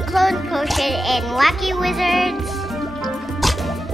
clone potion in Wacky Wizards.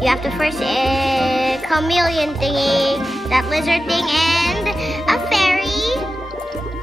You have to first a chameleon thingy, that lizard thing, and a fairy.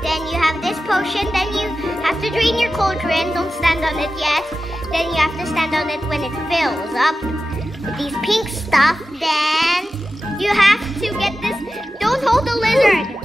Then you have this potion. Then you have to drain your cauldron. Don't stand on it yet. Then you have to stand on it when it fills up with these pink stuff. Then you have to get this. Don't hold the lizard.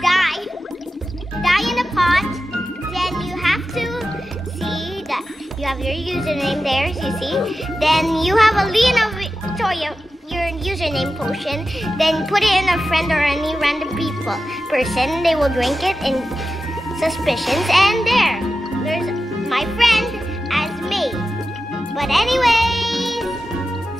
Die. Die in a pot. You have your username there, you see. Then you have a Lena Victoria your username potion, then put it in a friend or any random people person. They will drink it in suspicions, and there, there's my friend as me. But anyways,